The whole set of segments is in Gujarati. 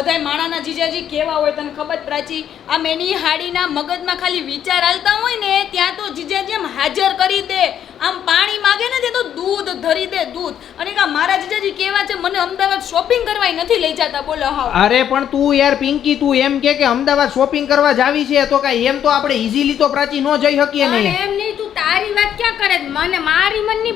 બધાય માણાના જીજાજી કેવા હોય તને ખબર પ્રાચી? આમ એની હાડીના મગજમાં ખાલી વિચાર હાલતા હોય ને ત્યાં તો જીજાજી એમ હાજર કરી દે. આમ પાણી માગે ને તે તો દૂધ ધરી દે દૂધ. અને કા મારા જીજાજી કેવા છે? મને અમદાવાદ શોપિંગ કરવાય નથી લઈ જતા બોલો હા અરે પણ તું યાર પિંકી તું એમ કે કે અમદાવાદ શોપિંગ કરવા જાવી છે તો કાંઈ એમ તો આપણે ઈઝીલી તો પ્રાચી ન જઈ શકીએ નહીં એમ નહીં તું તારી વાત ક્યાં કરે મને મારી મનની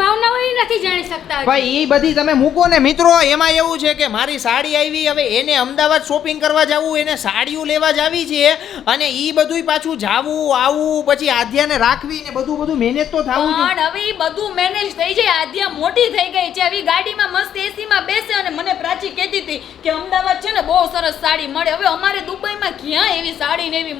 ભાવના હોય એ નથી જાણી શકતા. ભાઈ એ બધી તમે મૂકો ને મિત્રો એમાં એવું છે કે મારી સાડી આવી હવે એને અમદાવાદ શોપિંગ કરવા જવું એને સાડીઓ લેવા જાવી છે અને એ બધુંય પાછું જાવું આવું પછી આધ્યાને રાખવી ને બધું બધું મેનેજ તો થવું પણ હવે એ બધું મેનેજ થઈ જાય. આધ્યા મોટી થઈ ગઈ છે. આવી ગાડીમાં મસ્ત એસીમાં બેસે અને મને પ્રાચી કહેતી હતી કે અમદાવાદ છે ને બહુ સરસ સાડી મળે. હવે અમારે દુબઈમાં ક્યાં એવી સાડી ને એવી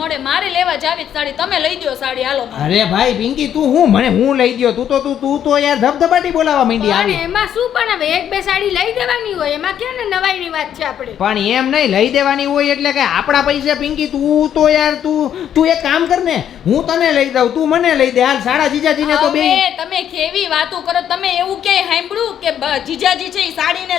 મળે? મારે લેવા જાવી સાડી. તમે લઈ દો સાડી. હાલો. અરે ભાઈ પિંકી તું હું? મને હું લઈ ગયો. તું તો તું તું તો યાર ધબધબાટી બોલાવા માંડી પણ આવી. એમાં શું પણ હવે એક બે સાડી લઈ દેવાની હોય. એમાં કે ને નવાઈની વાત છે આપણે? પણ એમ નહીં લઈ દેવાની હોય એટલે કે આપણા પૈસે પિંકી તું તો યાર તું તું એક કામ કર ને હું તને લઈ દઉં તું મને લઈ દે. હાલ સાડા જીજાજીને તો બે. તમે કેવી વાતો કરો? તમે એવું કે સાંભળ્યું કે જીજાજી છે એ સાડીને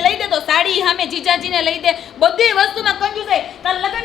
લઈ દે તો સાડી સામે જીજાજીને લઈ દે? બધી વસ્તુમાં કંજૂસાઈ તાર તું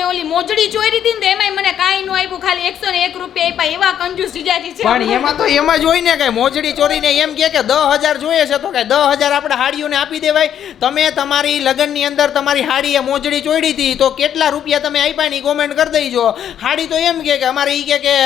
મેં ઓલી મોજડી ચોરી હતી ને એમાંય મને કાંઈ ન આપ્યું ખાલી એકસો ને એક રૂપિયા આપ્યા. એવા કંજૂસ જીજાજી છે. પણ એમાં તો એમાં જોઈ ને કઈ મોજડી ચોરીને એમ કે કે દસ હજાર જોઈએ છે તો કે દસ હજાર આપણે હાડીઓને આપી દેવાય. તમે તમારી લગ્નની અંદર તમારી હાડીએ મોજડી ચોરી હતી તો કેટલા રૂપિયા તમે આપ્યા ની કોમેન્ટ કરી દેજો. હાડી તો એમ કે કે અમારે ઈ કે કે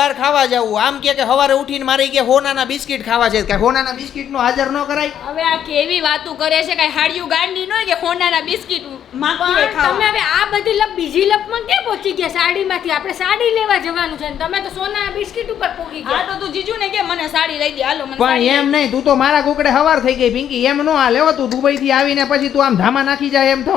બહાર ખાવા જવું. આમ કે કે સવારે ઉઠીને મારે કે હોનાના બિસ્કિટ ખાવા છે. કે હોનાના બિસ્કિટ નો હાજર ન કરાય. હવે આ કેવી વાતો કરે છે? કઈ હાડીયું ગાંડી ન હોય કે હોનાના બિસ્કિટ તમે હવે આ બધી લપ બીજી લપમાં ક્યાં પહોંચી ગયા સાડીમાંથી? આપણે સાડી લેવા જવાનું છે તમે તો સોના બિસ્કિટ ઉપર પહોંચી હા ગયા તો તું જીજુ ને કે મને સાડી લઈ દે. હાલો મને પણ એમ નહીં તું તો મારા કુકડે હવાર થઈ ગઈ પિંકી. એમ નો હાલે હો તું દુબઈ થી આવીને પછી તું આમ ધામા નાખી જાય એમ તો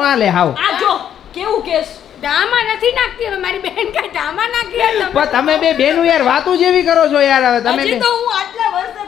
હાલે હાવ. આ જો કેવું કેસ? ધામા નથી નાખતી હવે મારી બેન કઈ ધામા નાખી તમે પણ તમે બે બેનું યાર વાતો જેવી કરો છો યાર હવે તમે તો હું આટલા વર્ષે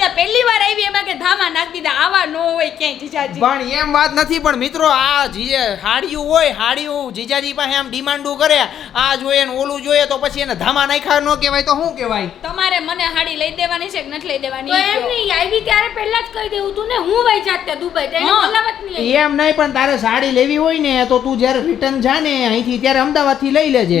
ત્રણ પહેલી વાર આવી એમાં કે ધામા નાખી દીધા. આવા નો હોય ક્યાંય જીજાજી. પણ એમ વાત નથી પણ મિત્રો આ જીજે હાડિયું હોય હાડિયું જીજાજી પાસે આમ ડિમાન્ડું કરે આ જોઈએ ને ઓલું જોઈએ તો પછી એને ધામા નાખ્યા ન કહેવાય તો શું કહેવાય? તમારે મને હાડી લઈ દેવાની છે કે નથી લઈ દેવાની? તો એમ નહીં આવી ત્યારે પહેલા જ કહી દેવું તું ને હું વહી જાત ત્યાં દુબઈ તો. બોલાવત નહીં એમ નહીં પણ તારે સાડી લેવી હોય ને તો તું જ્યારે રિટર્ન જા ને અહીંથી ત્યારે અમદાવાદથી લઈ લેજે.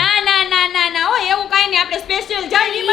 ના ના ના ના ના હો એવું કાઈ નહીં આપણે સ્પેશિયલ જાય જઈ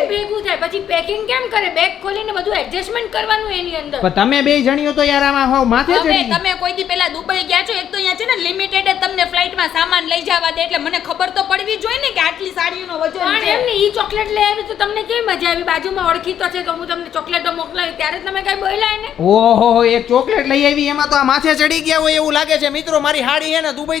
ભેગું થાય. પછી પેકિંગ કેમ કરે? બેગ ખોલીને બધું એડજસ્ટમેન્ટ કરવાનું એની અંદર. પણ તમે બે જણીઓ તો યાર આમાં હોવ માથે ચડી. ગઈ. તમે કોઈ દી પેલા દુબઈ ગયા છો? એક તો અહીંયા છે ને લિમિટેડ તમને ફ્લાઇટમાં સામાન લઈ જવા દે એટલે મને ખબર તો પડવી જોઈએ ને કે આટલી સાડીઓનો વજન પણ છે. એમ નહીં ઈ ચોકલેટ લઈ આવી તો તમને કેવી મજા આવી? બાજુમાં ઓળખીતો છે તો હું તમને ચોકલેટો મોકલાવી ત્યારે તમે કઈ બોલ્યા ને ઓહો એક ચોકલેટ લઈ આવી એમાં તો આ માથે ચડી ગયા હોય એવું લાગે છે. મિત્રો મારી હાડી છે ને દુબઈ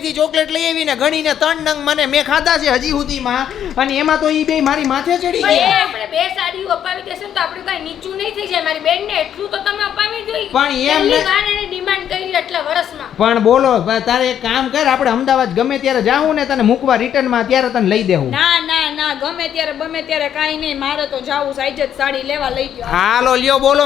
થી ચોકલેટ લઈ આવી ને ગણીને ત્રણ નંગ મને મેં ખાધા છે હજી સુધીમાં. અને એમાં તો ઈ બે મારી માથે ચડી ગયા એ આપણે બે સાડીઓ અપાવી દેશે તો આપણે કઈ નીચું નહીં થઈ જાય. મારી બેન ને એટલું તો તમે અપાવી જોઈએ પણ એમ વાર એને ડિમાન્ડ કરી એટલા વર્ષમાં. પણ બોલો તારે એક કામ કર આપણે અમદાવાદ ગમે ત્યારે જાવું ને તને મૂકવા રિટર્નમાં ત્યારે તને લઈ દેવું ના ના ના ગમે ત્યારે ગમે ત્યારે કાંઈ નહીં મારે તો જાવું સાઈજ જ સાડી લેવા લઈ ગયો. હાલો લ્યો બોલો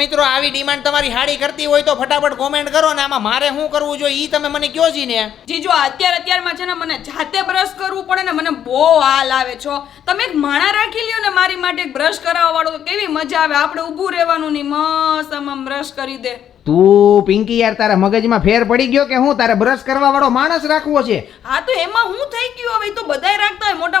મિત્રો આવી ડિમાન્ડ તમારી હાડી કરતી હોય તો ફટાફટ કોમેન્ટ કરો ને આમાં મારે શું કરવું જોઈએ ઈ તમે મને કયો જી ને જીજો અત્યારે અત્યારમાં છે ને મને જાતે બ્રશ કરવું પડે ને મને બહુ હાલ આવે છો તમે એક માણા રાખી લ્યો ને મારી માટે એક બ્રશ કરાવવા વાળો તો કેવી મજા આવે. આપણે ઊભું રહેવાનું નહીં મસ્ત આમ આમ બ્રશ કરી દે. તું પિંકી યાર તારા મગજમાં ફેર પડી ગયો કે હું? તારે બ્રશ કરવા વાળો માણસ રાખવો છે. હા તો એમાં હું થઈ ગયું હવે? તો બધાય રાખતા હોય મોટા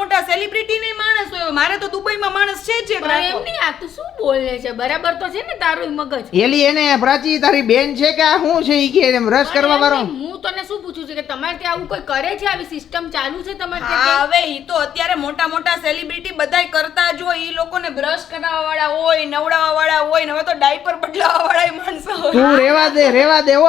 મોટા સેલિબ્રિટી ને માણસ હોય મારે તો દુબઈમાં માણસ છે જ એક રાખો. એમ નહીં આ તું શું બોલે છે? બરાબર તો છે ને તારું મગજ. એલી એને પ્રાચી તારી બેન છે કે આ શું છે ઈ કે એમ રસ કરવા એમ વાળો? નહીં, હું તને શું પૂછું છું કે તમારે ત્યાં આવું કોઈ કરે છે આવી સિસ્ટમ ચાલુ છે તમારે હા ત્યાં હવે ઈ તો અત્યારે મોટા મોટા સેલિબ્રિટી બધાય કરતા જ હોય ઈ લોકોને બ્રશ કરાવવા વાળા હોય નવડાવવા વાળા હોય ને હવે તો ડાયપર બદલાવવા વાળા માણસો હોય. તું રેવા દે રેવા દે હો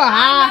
હા.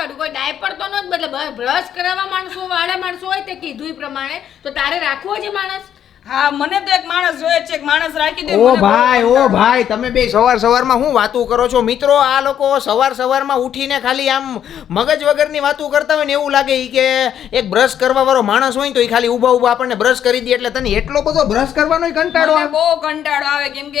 કાઢ્યું કોઈ ડાયપર તો ન જ બદલે બ્રશ કરાવવા માણસો, વાળા માણસો હોય તે કીધું એ પ્રમાણે, તો તારે રાખવો છે માણસ? હા મને તો એક માણસ જોઈએ છે એક માણસ રાખી દે ઓ ભાઈ ઓ ભાઈ તમે બે સવાર સવારમાં હું વાતું કરો છો? મિત્રો આ લોકો સવાર સવારમાં ઉઠીને ખાલી આમ મગજ વગરની વાતું કરતા હોય ને એવું લાગે ઈ કે એક બ્રશ કરવા વાળો માણસ હોય તો એ ખાલી ઊભા ઊભા આપણને બ્રશ કરી દે એટલે તને એટલો બધો બ્રશ કરવાનો કંટાળો આવે. બહુ કંટાળો આવે કેમ કે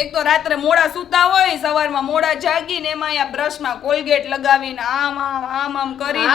એક તો રાત્રે મોડા સૂતા હોય સવારમાં મોડા જાગીને એમાં બ્રશ બ્રશમાં કોલગેટ લગાવીને આમ આમ આમ આમ કરી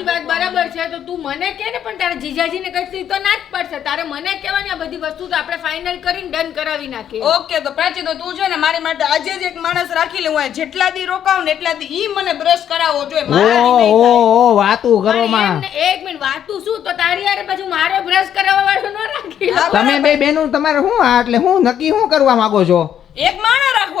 વાત બરાબર છે તો તું મને કે ને પણ તારે જીજાજીને કઈ તો ના જ પડશે. તારે મને કહેવાની આ બધી વસ્તુ તો આપણે ફાઇનલ કરીને ડન કરાવી નાખીએ. ઓકે તો પ્રાચી તો તું છે ને મારી માટે આજે જ એક માણસ રાખી લે હોય અહીંયા જેટલા દી રોકાઉં ને એટલા દી ઈ મને બ્રશ કરાવવો જોઈએ મારા ઓ. ઓ વાતું કરો માં. એક મિનિટ વાતું શું? તો તારી યારે પાછું મારો બ્રશ કરાવવા વાળો ન રાખી. તમે બે બેનું તમારે શું આ એટલે હું નક્કી શું કરવા માંગો છો એક માણસ રાખવો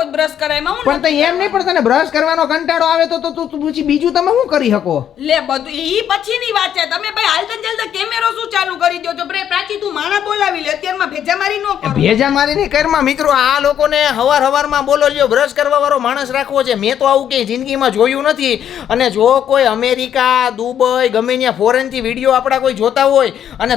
જ બ્રશ કરાય પણ તો એમ નહીં પણ તને બ્રશ કરવાનો કંટાળો આવે તો તો તું પછી બીજું તમે શું કરી શકો? લે બધું ઈ પછીની વાત છે. તમે ભાઈ હાલતા ને ચાલતા કેમેરો શું ચાલુ કરી દો છો પ્રે પ્રાચી તું માણા બોલાવી લે. અત્યારમાં ભેજા મારી નો કરો. ભેજા મારીની કરમાં મિત્રો આ લોકોને હવાર હવારમાં બોલો લ્યો બ્રશ કરવા વાળો માણસ રાખવો છે. મેં તો આવું કંઈ જિંદગીમાં જોયું નથી. અને જો કોઈ અમેરિકા દુબઈ ગમે ત્યાં ફોરેનથી વીડિયો આપણા કોઈ જોતા હોય અને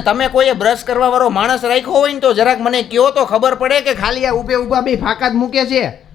તમે કોઈએ બ્રશ કરવા વાળો માણસ રાખ્યો હોય ને તો જરાક મને કયો તો ખબર પડે કે ખાલી આ ઊભે ઊભા બે ફાકા જ મૂકે છે.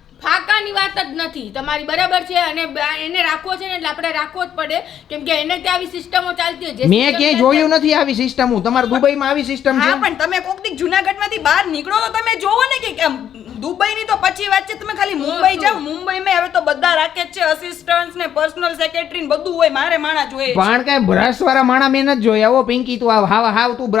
ફાકાની વાત જ નથી. તમારી બરાબર છે અને એને રાખવો છે ને એટલે આપણે રાખવો જ પડે. કેમ કે એને ત્યાં આવી સિસ્ટમો ચાલતી હોય. મેં ક્યાંય જોયું નથી આવી સિસ્ટમ. હું તમારા દુબઈમાં આવી સિસ્ટમ છે? હા પણ તમે કોક દી જુનાગઢમાંથી બહાર નીકળો તો તમે જોવો ને કે કેમ દુબઈની તો પછી વાત છે તમે ખાલી મુંબઈ જાઓ મુંબઈમાં હવે તો બધા રાખે છે અસિસ્ટન્ટ્સ ને પર્સનલ સેક્રેટરી ને બધું હોય મારે માણા જોઈએ. પણ કઈ બ્રશ વાળા માણા મેં નથી જોયા. ઓ પિંકી તું હાવ હાવ તું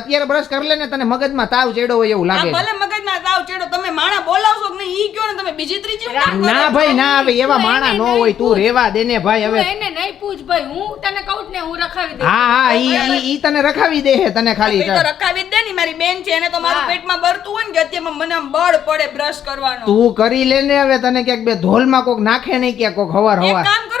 અત્યારે બ્રશ કરી લે ને તને મગજમાં તાવ ચેડો હોય એવું લાગે ભલે મગજના તાવ ચડો તમે માણા બોલાવશો કે નહીં? ઈ કયો ને તમે બીજી ત્રીજી ના ભાઈ ના હવે એવા માણા નો હોય તું રેવા દે ને ભાઈ હવે. એને નહીં પૂછ ભાઈ હું તને કહું ને હું રખાવી દે હા હા ઈ ઈ- ઈ તને રખાવી દે હે તને ખાલી તો રખાવી દે ને મારી બેન છે એને તો મારું. પેટમાં ભરતું હોય ને કે અત્યારમાં મને આમ બળ પડે બ્રશ કરવાનો. તું કરી લે ને હવે તને ક્યાંક બે ધોલમાં કોક નાખે નહીં ક્યાંક કોક હવાર એક હવાર. કામ કરો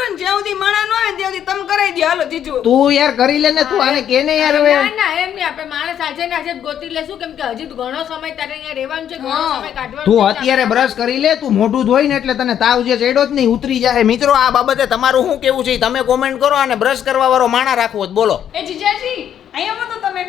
ને સુધી માણા ન આવે ત્યાં સુધી તમે કરાવી દે હાલો જીજુ. તું યાર કરી લે ને તું આને કે ને યાર હવે? ના ના એમ નહીં આપણે માણસ આજે ને આજે ગોતી લેશું. કેમ કે હજી ઘણો સમય તારે અહીંયા રહેવાનું છે ઘણો સમય કાઢવાનો તું અત્યારે બ્રશ કરી લે તું મોઢું ધોઈ ને એટલે તને તાવ જે ચડ્યો જ નહીં ઉતરી જાય. મિત્રો આ બાબતે તમારું શું કેવું છે તમે કોમેન્ટ કરો અને બ્રશ કરવા વાળો માણા રાખવો જ. બોલો. એ જીજાજી અહીંયા મતો તમે.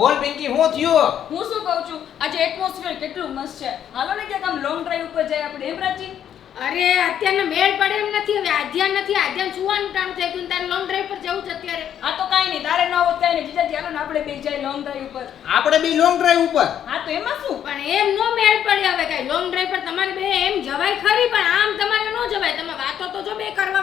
બોલ પિંકી હું થયું? હું શું કહું છું? આજે એટમોસ્ફિયર કેટલું મસ્ત છે. હાલો ને ક્યાંક આમ લોંગ ડ્રાઈવ ઉપર જાય આપણે એમ પ્રાચી અરે અત્યારનો મેળ પડે એમ નથી. હવે આધ્યાન નથી. આધ્યાન સુવાનું ટાણું થઈ ગયું ને તારે લોંગ ડ્રાઈવ પર જવું છે અત્યારે. આ તો કાંઈ નહીં. તારે ન હોત કાઈ નહીં. જીજાજી હાલો ને આપણે બે જાય લોંગ ડ્રાઈવ ઉપર. આપણે બી લોંગ ડ્રાઈવ ઉપર? હા તો એમાં શું? પણ એમ નો મેળ પડે હવે કાઈ. લોંગ ડ્રાઈવ પર તમારે બે એમ જવાય ખરી પણ આમ તમારે ન જવાય. તમે વાતો તો જો બે કરવા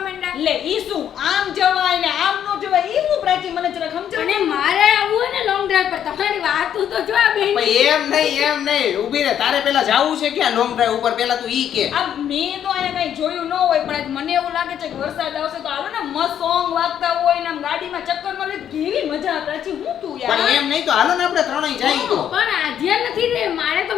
માંડ્યા. લે ઈ શું? આમ જવાય ને આમ નો જવાય ઈ શું પ્રાચી મને જરા સમજાવો. અને મારે આવવું હોય ને લોંગ ડ્રાઈવ પર. તમારી વાતો તો એમ નહીં એમ નહીં. ઊભી રે તારે પેલા જાવું છે ક્યાં? લોંગ ડ્રાઈવ ઉપર પેલા તું ઈ કે. આ મેં તો અહીંયા કઈ જોયું ન હોય પણ મને એવું લાગે છે કે વરસાદ આવશે તો હાલો ને મસ્ત સોંગ વાગતા હોય ને આમ ગાડીમાં ચક્કર મારે કેવી મજા આવે. પ્રાચી હું તું યાર? પણ એમ નહીં તો હાલો ને આપણે ત્રણેય જઈએ. તો પણ આજે નથી રે મારે તો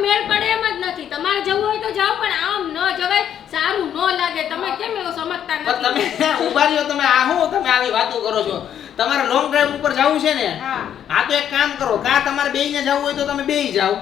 મેળ પડે એમ જ નથી. તમારે જવું હોય તો જાઓ પણ આમ ન જવાય સારું ન લાગે. તમે કેમ એવું સમજતા પણ નથી? તમે ઊભા રહ્યો? તમે આ હું તમે આવી વાતો કરો છો? તમારે લોંગ ડ્રાઈવ ઉપર જવું છે ને હા. તો એક કામ કરો કા તમારે બેયને જવું હોય તો તમે બેય જાઓ.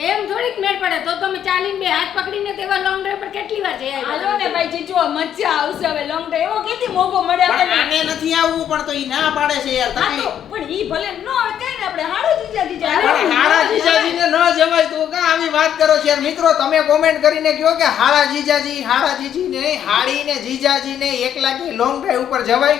એમ થોડીક મેળ પડે તો તમે ચાલીને બે હાથ પકડીને તેવા લોંગ ડ્રાઈવ પર કેટલી વાર જઈ આવ્યા હાલો ને ભાઈ જીજુ મજા આવશે હવે લોંગ ડ્રાઈવ એવો કેથી મોગો મળે પણ આપણને? આને નથી આવવું પણ તો ઈ ના પાડે છે યાર હા તો પણ ઈ ભલે ન આવે કઈ ને આપણે હાડો જીજા જીજા પણ હારા જીજાજીને ન જવાય તો કા આવી વાત કરો છો યાર? મિત્રો તમે કોમેન્ટ કરીને કહો કે હારા જીજાજી હારા જીજી ને હાડીને જીજાજી ને એકલા કે લોંગ ડ્રાઈવ ઉપર જવાય?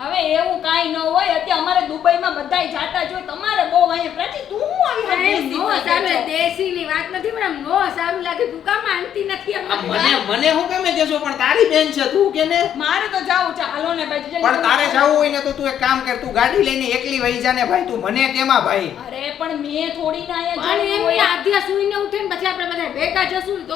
હવે એવું કાંઈ ન હોય અત્યારે અમારે દુબઈમાં બધાય જાતા જોઈ તમારે બહુ અહીંયા પ્રાચી તું હું આવી નો સારું છો? દેશીની વાત નથી પણ નો સારું લાગે. તું કામ માનતી નથી મને મને હું કેમે કેશો પણ તારી બેન છે તું કે ને? મારે તો જાવું છે. હાલો ને ભાઈ પણ તારે જાવું હોય ને તો તું એક કામ કર તું ગાડી લઈને એકલી વહી જા ને ભાઈ તું મને કેમાં ભાઈ? અરે પણ મેં થોડી ના અહીંયા પણ એમ હોય. આધ્યા સુઈને ઉઠે ને પછી આપણે બધા ભેગા જશું તો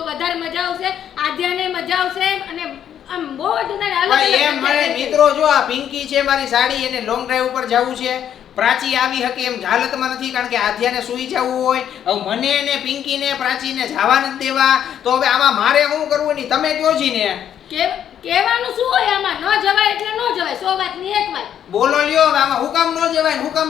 વધારે મજા આવશે આધ્યાને મજા આવશે અને આમ બહુ જ વધારે અલગ અલગ એમ મારે મિત્રો જો આ પિંકી છે મારી સાડી એને લોંગ ડ્રાઈવ ઉપર જવું છે પ્રાચી આવી હકે એમ હાલતમાં નથી કારણ કે આધ્યાને સુઈ જવું હોય હવે મને ને પિંકીને પ્રાચીને પ્રાચી ને જવા નથી દેવા તો હવે આમાં મારે શું કરવું નહીં તમે કહો જી ને. કે- કહેવાનું શું હોય આમાં? ન જવાય એટલે ન જવાય સો વાતની એક વાત. બોલો લ્યો હવે આમાં હુકમ ન જવાય ને હુકામ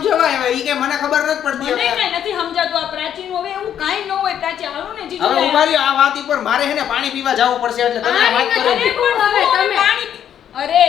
જવાય હવે ઈ કે મને ખબર નથી પડતી મને કઈ નથી સમજાતું આ પ્રાચીન હવે એવું કઈ ન હોય પ્રાચીન. હાલો ને જીજુ હવે ઉભારી આ વાત ઉપર મારે હે ને પાણી પીવા જવું પડશે એટલે તમે વાત કરો. અરે હવે તમે- પાણી અરે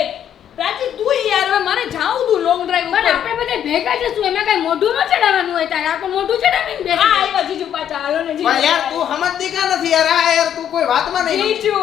પ્રાચી તું યાર હવે મારે જાવું તું લોંગ ડ્રાઈવ ઉપર. આપણે બધા ભેગા જશું એમાં કઈ મોઢું ન ચડાવવાનું હોય તારે. આપણે મોઢું ચડાવીને આ હા આવ્યા જીજુ પાછા હાલો ને પણ યાર તું સમજતી કા નથી? યાર આ યાર તું કોઈ વાતમાં નહીં જીજુ.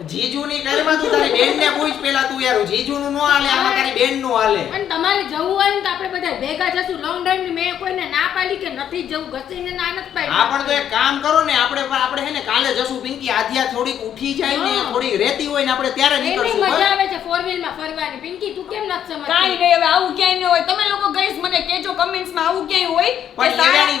જીજુની કરમાં તું તારી બેનને પૂછ પેલા તું યાર જીજુનું નો હાલે આમાં તારી બેનનું હાલે. પણ તમારે જવું હોય ને તો આપણે બધા ભેગા જશું. લોંગ ડ્રાઈવ મેં કોઈને ના પાડી કે નથી જવું ઘસીને ના નથી પાડી. હા પણ તો એક કામ કરો ને આપણે પણ આપણે હે ને કાલે જશું પિંકી. આધ્યા થોડીક ઉઠી જાય ને થોડી રહેતી હોય ને આપણે ત્યારે નીકળશું મજા આવે છે ફોર વ્હીલમાં ફરવાની. પિંકી તું કેમ નથી સમજતી? કાઈ નહીં હવે આવું ક્યાંય ન હોય. તમે લોકો ગઈસ મને કેજો કમેન્ટ્સમાં આવું ક્યાંય હોય પણ સારા-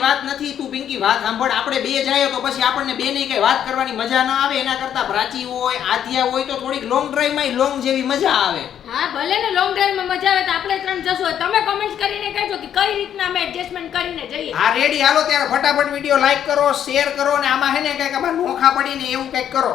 વાત નથી તું પિંકી વાત સાંભળ. આપણે બે જાય તો પછી આપણને બે કઈ વાત કરવાની મજા ના આવે એના કરતા પ્રાચી હોય આથિયા હોય તો થોડીક લોંગ ડ્રાઈવમાં લોંગ જેવી મજા આવે. હા ભલે ને લોંગ ડ્રાઈવમાં મજા આવે તો આપણે ત્રણ જશું તમે કમેન્ટ કરીને કહેજો કે કઈ રીતના અમે એડજસ્ટમેન્ટ કરીને જઈએ. હા રેડી હાલો ત્યારે ફટાફટ વીડિયો લાઈક કરો શેર કરો ને આમાં હે ને કંઈક અમાર નોખા પડીને એવું કંઈક કરો.